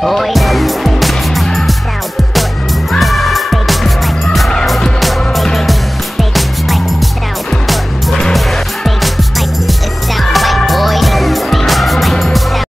Boy.